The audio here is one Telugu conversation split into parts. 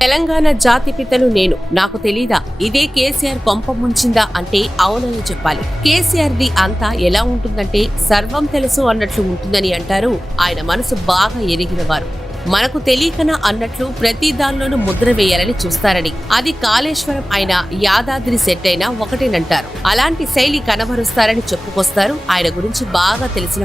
తెలంగాణ జాతి పితలు నేను. నాకు తెలీదా ఇదే కేసీఆర్ కొంప ముంచిందా అంటే అవునని చెప్పాలి. కేసీఆర్ ది అంతా ఎలా ఉంటుందంటే సర్వం తెలుసు అన్నట్లు ఉంటుందని అంటారు. ఆయన మనసు బాగా ఎరిగిన వారు. మనకు తెలియకనా అన్నట్లు ప్రతి దానిలోనూ ముద్ర వేయాలని చూస్తారని. అది కాళేశ్వరం అయినా యాదాద్రి సెట్ అయినా ఒకటేనంటారు. అలాంటి శైలి కనబరుస్తారని చెప్పుకొస్తారు. ఆయన గురించి బాగా తెలిసిన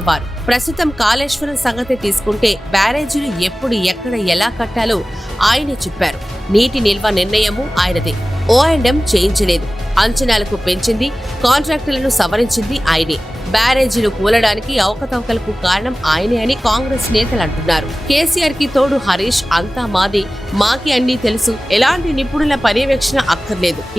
వారు. ప్రస్తుతం కాళేశ్వరం సంగతి తీసుకుంటే బ్యారేజీలు ఎప్పుడు ఎక్కడ ఎలా కట్టాలో ఆయనే చెప్పారు. నీటి నిల్వ నిర్ణయము ఆయనదే. ఓ అండ్ ఎం చేయించలేదు. అంచనాలకు పెంచింది కాంట్రాక్టులను సవరించింది ఆయనే. బ్యారేజీలు కూలడానికి అవకతవకలకు కారణం ఆయనే అని కాంగ్రెస్ నేతలు అంటున్నారు. కేసీఆర్కి తోడు హరీష్ అంతా మాది. మాకి అన్ని తెలుసు. ఎలాంటి నిపుణుల పర్యవేక్షణ అక్కర్లేదు.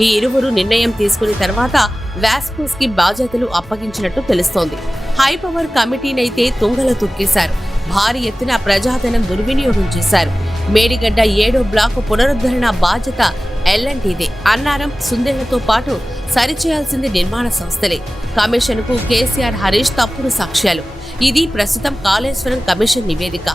ఈ ఇరువురు నిర్ణయం తీసుకున్న తర్వాత వాస్కోస్కి బాధ్యతలు అప్పగించినట్టు తెలుస్తోంది. హైపవర్ కమిటీనైతే తుంగలో తొక్కేశారు. భారీ ఎత్తున ప్రజాధనం దుర్వినియోగం చేశారు. మేడిగడ్డ ఏడో బ్లాక్ పునరుద్ధరణ బాధ్యత ఎల్ఎన్టీదే అన్నారం సుందేళ్ళతో పాటు సరిచేయాల్సింది నిర్మాణ సంస్థలే. కమిషన్కు కేసీఆర్ హరీష్ తప్పుడు సాక్ష్యాలు. ఇది ప్రస్తుతం కాళేశ్వరం కమిషన్ నివేదిక.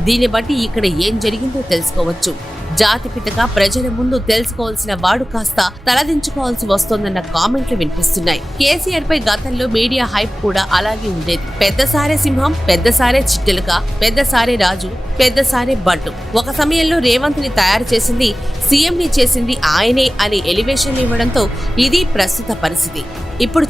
దీన్ని బట్టి ఇక్కడ ఏం జరిగిందో తెలుసుకోవచ్చు. జాతిపితగా ప్రజల ముందు తెలుసుకోవాల్సిన వాడు కాస్త తలదించుకోవాల్సి వస్తోందన్న కామెంట్లు వినిపిస్తున్నాయి. కేసీఆర్ పై గతంలో మీడియా హైప్ కూడా అలాగే ఉండేది. పెద్దసారే సింహం పెద్దసారే చిట్టెలుక పెద్దసారే రాజు పెద్దసారే బట్టు ఒక సమయంలో రేవంత్ని తయారు చేసింది సీఎం ని చేసింది ఆయనే అని ఎలివేషన్ ఇవ్వడంతో ఇది ప్రస్తుత పరిస్థితి. ఇప్పుడు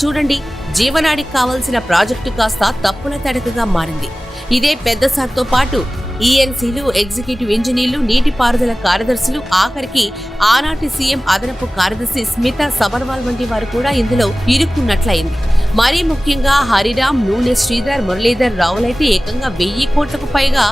చూడండి జీవనాడికి కావాల్సిన ప్రాజెక్టు కాస్త తప్పుల తడకగా మారింది. ఇదే పెద్దసార్తో పాటు ఈఎన్సీలు ఎగ్జిక్యూటివ్ ఇంజనీర్లు నీటిపారుదల కార్యదర్శులు ఆఖరికి ఆనాటి సీఎం అదనపు కార్యదర్శి స్మిత సబర్వాల్ వంటి వారు కూడా ఇందులో ఇరుక్కున్నట్లయింది. మరీ ముఖ్యంగా హరిరామ్ నూనె శ్రీధర్ మురళీధర్ రావులైతే ఏకంగా వెయ్యి కోట్లకు పైగా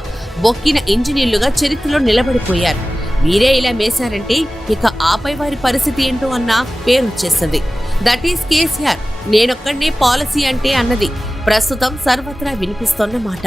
బొక్కిన ఇంజనీర్లుగా చరిత్రలో నిలబడిపోయారు. మీరే ఇలా మేశారంటే ఇక ఆపై వారి పరిస్థితి ఏంటో అన్న పేరు వచ్చేస్తుంది దట్ ఈస్ కేసీఆర్. నేనొక్కడే పాలసీ అంటే అన్నది. ప్రస్తుతం సర్వత్రా వినిపిస్తోన్న మాట.